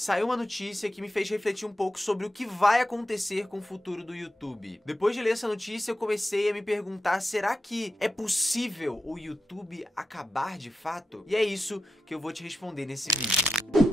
saiu uma notícia que me fez refletir um pouco sobre o que vai acontecer com o futuro do YouTube. Depois de ler essa notícia, eu comecei a me perguntar: será que é possível o YouTube acabar de fato? E é isso que eu vou te responder nesse vídeo.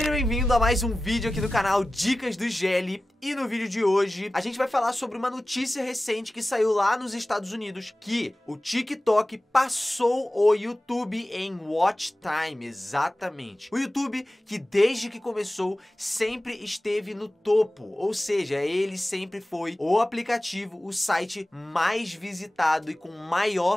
Seja bem-vindo a mais um vídeo aqui no canal Dicas do GL e no vídeo de hoje a gente vai falar sobre uma notícia recente que saiu lá nos Estados Unidos que o TikTok passou o YouTube em watch time, exatamente. O YouTube que desde que começou sempre esteve no topo, ou seja, ele sempre foi o aplicativo, o site mais visitado e com maior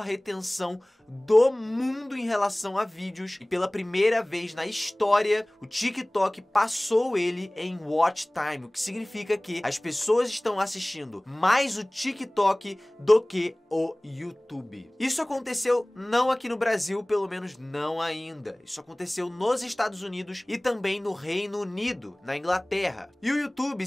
retenção do mundo em relação a vídeos e pela primeira vez na história o TikTok passou ele em watch time, o que significa que as pessoas estão assistindo mais o TikTok do que o YouTube. Isso aconteceu não aqui no Brasil, pelo menos não ainda. Isso aconteceu nos Estados Unidos e também no Reino Unido, na Inglaterra. E o YouTube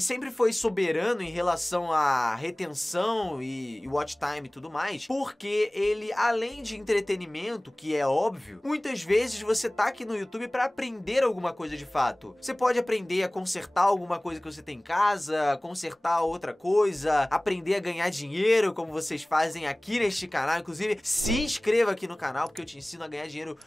sempre foi soberano em relação à retenção e watch time e tudo mais, porque ele além de entreter entretenimento, que é óbvio, muitas vezes você tá aqui no YouTube para aprender alguma coisa de fato. Você pode aprender a consertar alguma coisa que você tem em casa, consertar outra coisa, aprender a ganhar dinheiro, como vocês fazem aqui neste canal. Inclusive, se inscreva aqui no canal, porque eu te ensino a ganhar dinheiro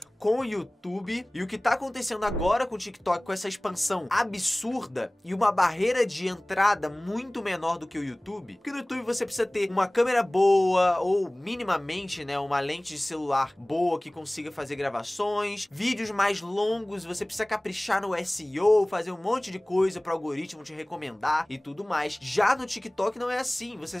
com o YouTube. E o que tá acontecendo agora com o TikTok, com essa expansão absurda e uma barreira de entrada muito menor do que o YouTube, porque no YouTube você precisa ter uma câmera boa ou minimamente, né, uma lente de celular boa que consiga fazer gravações, vídeos mais longos, você precisa caprichar no SEO, fazer um monte de coisa para o algoritmo te recomendar e tudo mais. Já no TikTok não é assim, você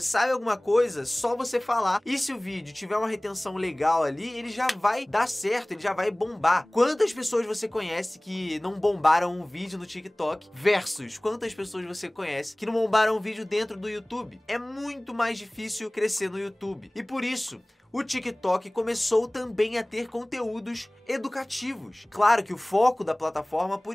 sabe alguma coisa, só você falar. E se o vídeo tiver uma retenção legal ali, ele já vai dar certo, ele já vai vai bombar. Quantas pessoas você conhece que não bombaram um vídeo no TikTok versus quantas pessoas você conhece que não bombaram um vídeo dentro do YouTube? É muito mais difícil crescer no YouTube. E por isso, o TikTok começou também a ter conteúdos educativos. Claro que o foco da plataforma por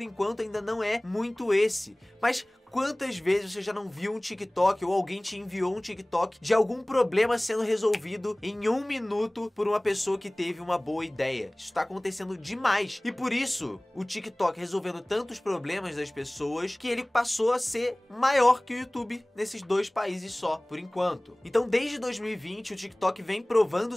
enquanto ainda não é muito esse, mas Quantas vezes você já não viu um TikTok ou alguém te enviou um TikTok de algum problema sendo resolvido em um minuto por uma pessoa que teve uma boa ideia? Isso está acontecendo demais. E por isso, o TikTok resolvendo tantos problemas das pessoas que ele passou a ser maior que o YouTube nesses dois países só, por enquanto. Então, desde 2020, o TikTok vem provando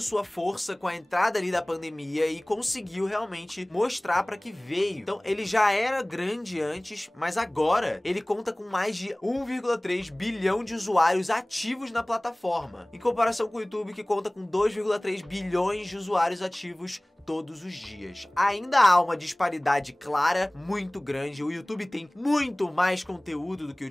sua força com a entrada ali da pandemia e conseguiu realmente mostrar para que veio. Então, ele já era grande antes, mas agora ele conta com mais de 1,3 bilhão de usuários ativos na plataforma, em comparação com o YouTube que conta com 2,3 bilhões de usuários ativos todos os dias. Ainda há uma disparidade clara, muito grande. O YouTube tem muito mais conteúdo do que o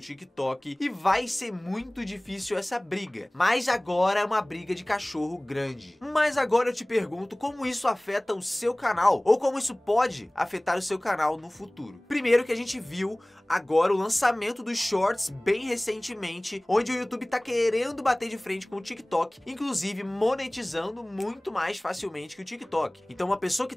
TikTok e vai ser muito difícil essa briga. Mas agora é uma briga de cachorro grande. Mas agora eu te pergunto como isso afeta o seu canal ou como isso pode afetar o seu canal no futuro. Primeiro que a gente viu agora o lançamento dos shorts bem recentemente, onde o YouTube tá querendo bater de frente com o TikTok, inclusive monetizando muito mais facilmente que o TikTok. Então uma pessoa que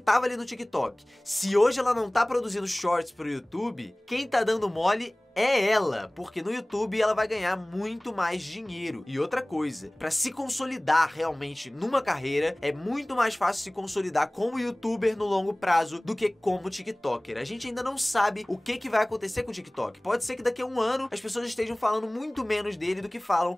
tava ali no TikTok, se hoje ela não tá produzindo shorts pro YouTube, quem tá dando mole é ela, porque no YouTube ela vai ganhar muito mais dinheiro. E outra coisa, para se consolidar realmente numa carreira, é muito mais fácil se consolidar como youtuber no longo prazo do que como tiktoker. A gente ainda não sabe o que, que vai acontecer com o TikTok. Pode ser que daqui a um ano as pessoas estejam falando muito menos dele do que falam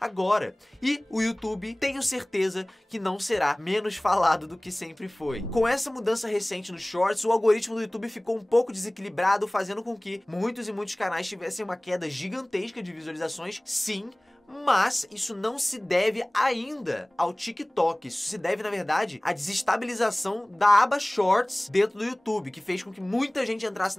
agora. E o YouTube, tenho certeza que não será menos falado do que sempre foi. Com essa mudança recente nos shorts, o algoritmo do YouTube ficou um pouco desequilibrado, fazendo com que muitos e muitos canais tivessem uma queda gigantesca de visualizações, sim, mas isso não se deve ainda ao TikTok. Isso se deve, na verdade, à desestabilização da aba Shorts dentro do YouTube, que fez com que muita gente entrasse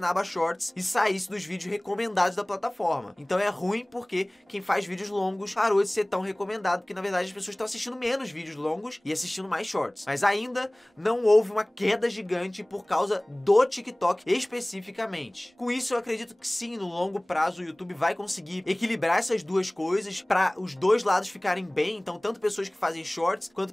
na aba Shorts e saísse dos vídeos recomendados da plataforma. Então é ruim porque quem faz vídeos longos parou de ser tão recomendado, porque na verdade as pessoas estão assistindo menos vídeos longos e assistindo mais shorts. Mas ainda não houve uma queda gigante por causa do TikTok especificamente. Com isso, eu acredito que sim, no longo prazo o YouTube vai conseguir equilibrar essas duas coisas para os dois lados ficarem bem, então tanto pessoas que fazem shorts quanto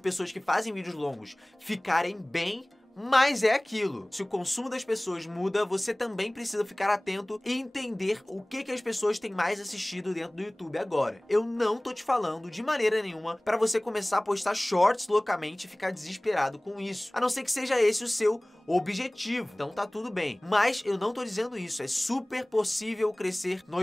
pessoas que fazem vídeos longos ficarem bem Mas é aquilo. Se o consumo das pessoas muda, você também precisa ficar atento e entender o que, que as pessoas têm mais assistido dentro do YouTube agora. Eu não tô te falando de maneira nenhuma para você começar a postar shorts loucamente e ficar desesperado com isso. A não ser que seja esse o seu objetivo. Então tá tudo bem. Mas eu não tô dizendo isso. É super possível crescer no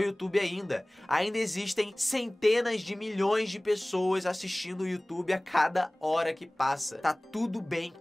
YouTube ainda. Ainda existem centenas de milhões de pessoas assistindo o YouTube a cada hora que passa. Tá tudo bem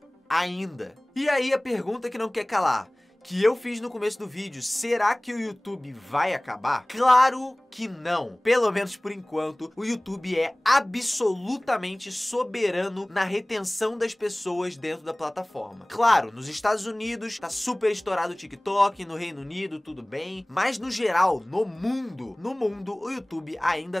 ainda. E aí a pergunta que não quer calar que eu fiz no começo do vídeo, será que o YouTube vai acabar? Claro que não. Pelo menos por enquanto, o YouTube é absolutamente soberano na retenção das pessoas dentro da plataforma. Claro, nos Estados Unidos tá super estourado o TikTok, no Reino Unido tudo bem, mas no geral, no mundo, no mundo, o YouTube ainda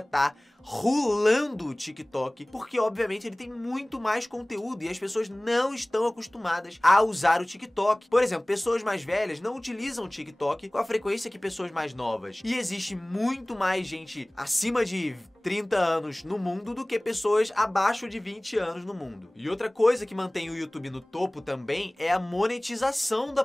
tá rolando o TikTok, porque obviamente ele tem muito mais conteúdo e as pessoas não estão acostumadas a usar o TikTok. Por exemplo, pessoas mais velhas não utilizam o TikTok com a frequência que pessoas mais novas. E existe muito mais gente acima de 30 anos no mundo do que pessoas abaixo de 20 anos no mundo. E outra coisa que mantém o YouTube no topo também é a monetização da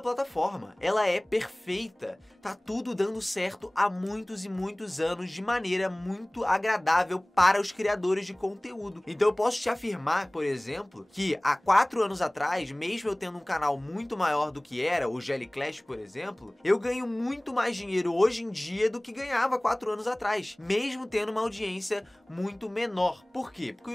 plataforma. Ela é perfeita. Tá tudo dando certo há muitos e muitos anos de maneira muito agradável para os criadores de conteúdo. Então eu posso te afirmar, por exemplo, que há quatro anos atrás, mesmo eu tendo um canal muito maior do que era, o Jelly Clash, por exemplo, eu ganho muito mais dinheiro hoje em dia do que ganhava quatro anos atrás, mesmo tendo uma audiência audiência muito menor. Por quê? Porque o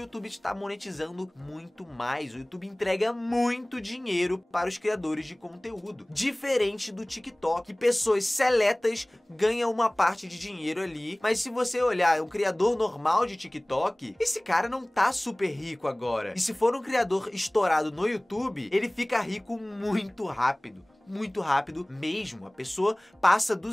YouTube está monetizando muito mais. O YouTube entrega muito dinheiro para os criadores de conteúdo. Diferente do TikTok, pessoas seletas ganham uma parte de dinheiro ali. Mas se você olhar um criador normal de TikTok, esse cara não tá super rico agora. E se for um criador estourado no YouTube, ele fica rico muito rápido muito rápido mesmo. A pessoa passa do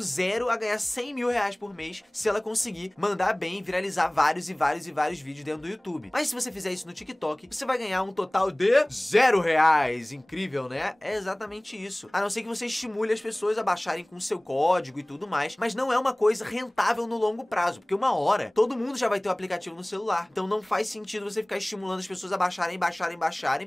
zero a ganhar 100 mil reais por mês se ela conseguir mandar bem viralizar vários e vários e vários vídeos dentro do YouTube. Mas se você fizer isso no TikTok, você vai ganhar um total de zero reais. Incrível, né? É exatamente isso. A não ser que você estimule as pessoas a baixarem com seu código e tudo mais, mas não é uma coisa rentável no longo prazo, porque uma hora todo mundo já vai ter o aplicativo no celular. Então não faz sentido você ficar estimulando as pessoas a baixarem, baixarem, baixarem,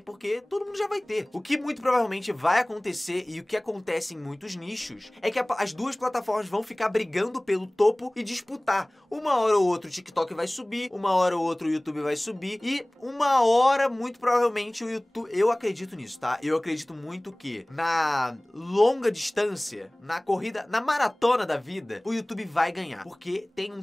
porque todo mundo já vai ter. O que muito provavelmente vai acontecer e o que acontece em muitos nichos é que a, as duas plataformas vão ficar brigando pelo topo e disputar. Uma hora ou outra o TikTok vai subir, uma hora ou outra o YouTube vai subir e uma hora muito provavelmente o YouTube, eu acredito nisso, tá? Eu acredito muito que na longa distância, na corrida, na maratona da vida, o YouTube vai ganhar, porque tem um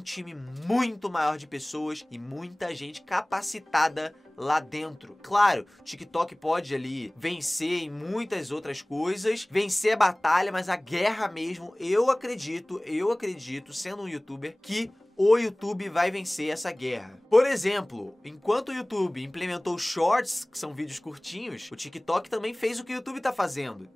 time muito maior de pessoas e muita gente capacitada lá dentro. Claro, TikTok pode ali vencer em muitas outras coisas, vencer a batalha, mas a guerra mesmo, eu acredito, eu acredito, sendo um youtuber, que o YouTube vai vencer essa guerra. Por exemplo, enquanto o YouTube implementou Shorts, que são vídeos curtinhos, o TikTok também fez o que o YouTube está fazendo,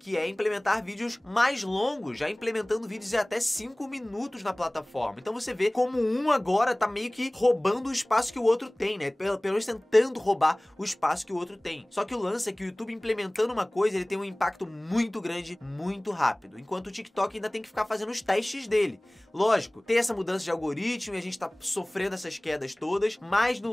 que é implementar vídeos mais longos, já implementando vídeos de até 5 minutos na plataforma. Então você vê como um agora tá meio que roubando o espaço que o outro tem, né? Pelo, menos tentando roubar o espaço que o outro tem. Só que o lance é que o YouTube implementando uma coisa, ele tem um impacto muito grande, muito rápido, enquanto o TikTok ainda tem que ficar fazendo os testes dele. Lógico, tem essa mudança de algoritmo, e a gente tá sofrendo essas quedas todas, mas no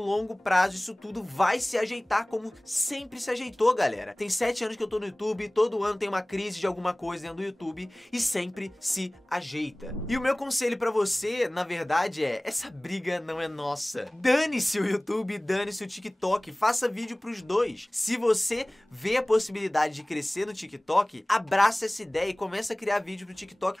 longo prazo isso tudo vai se ajeitar como sempre se ajeitou, galera. Tem sete anos que eu tô no YouTube, todo ano tem uma crise de alguma coisa dentro do YouTube e sempre se ajeita. E o meu conselho para você, na verdade, é essa briga não é nossa. Dane-se o YouTube, dane-se o TikTok, faça vídeo pros dois. Se você vê a possibilidade de crescer no TikTok, abraça essa ideia e começa a criar vídeo pro TikTok.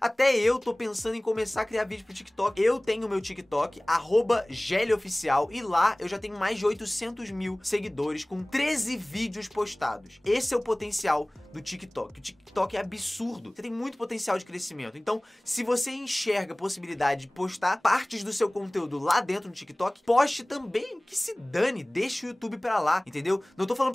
Até eu tô pensando em começar a criar vídeo pro TikTok. Eu tenho meu TikTok TikTok, arroba GellyOficial, e lá eu já tenho mais de 800 mil seguidores com 13 vídeos postados. Esse é o potencial do TikTok. O TikTok é absurdo. Você tem muito potencial de crescimento. Então, se você enxerga a possibilidade de postar partes do seu conteúdo lá dentro no TikTok, poste também, que se dane, deixe o YouTube pra lá, entendeu? Não tô falando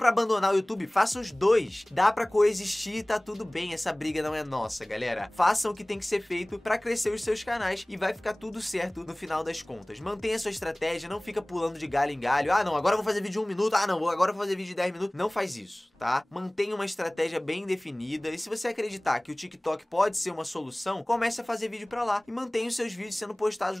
pra abandonar o YouTube, faça os dois. Dá pra coexistir, tá tudo bem, essa briga não é nossa, galera. Façam o que tem que ser feito pra crescer os seus canais e vai ficar tudo certo no final das contas. Mantenha sua estratégia, não fica pulando de galho em galho. Ah, não, agora eu vou fazer vídeo de um minuto. Ah, não, agora eu vou fazer vídeo de 10 minutos. Não faz isso, tá? Mantenha uma estratégia bem definida. E se você acreditar que o TikTok pode ser uma solução, comece a fazer vídeo pra lá e mantenha os seus vídeos sendo postados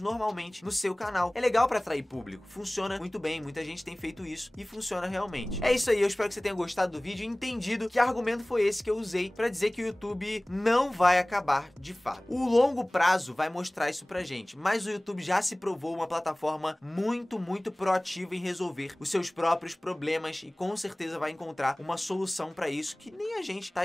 normalmente no seu canal. É legal pra atrair público. Funciona muito bem. Muita gente tem feito isso e funciona realmente. É isso aí. Eu espero que você tenha gostado do vídeo e entendido que argumento foi esse que eu usei pra dizer que o YouTube não vai acabar de fato. O longo prazo vai mostrar isso pra gente, mas o YouTube já se provou uma plataforma muito, muito proativa em resolver os seus próprios problemas e com certeza vai encontrar uma solução pra isso que nem a gente tá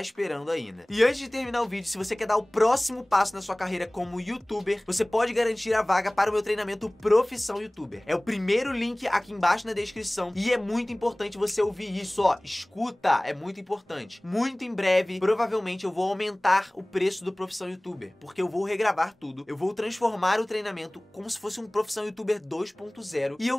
esperando ainda. E antes de terminar o vídeo, se você quer dar o próximo passo na sua carreira como YouTuber, você pode garantir a vaga para o meu treinamento Profissão YouTuber. É o primeiro link aqui embaixo na descrição e é muito importante você ouvir isso, ó, escuta, é muito importante. Muito em breve, provavelmente eu vou aumentar o preço do Profissão YouTuber, porque eu vou regravar tudo, eu vou transformar o treinamento como se fosse um Profissão YouTuber 2.0 e eu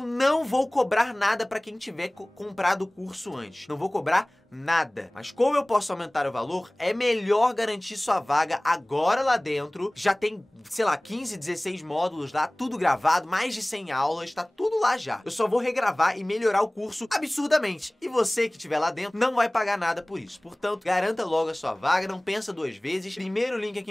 não vou cobrar nada para quem tiver co comprado o curso antes. Não vou cobrar nada. Mas como eu posso aumentar o valor, é melhor garantir sua vaga agora lá dentro. Já tem, sei lá, 15, 16 módulos lá, tudo gravado, mais de 100 aulas, tá tudo lá já. Eu só vou regravar e melhorar o curso absurdamente. E você que estiver lá dentro não vai pagar nada por isso. Portanto, garanta logo a sua vaga, não pensa duas vezes. Primeiro link aqui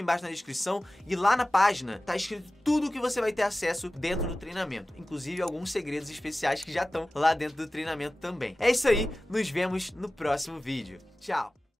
embaixo na descrição e lá na página tá escrito tudo que você vai ter acesso dentro do treinamento, inclusive alguns segredos especiais que já estão lá dentro do treinamento também. É isso aí, nos vemos no próximo vídeo. Tchau!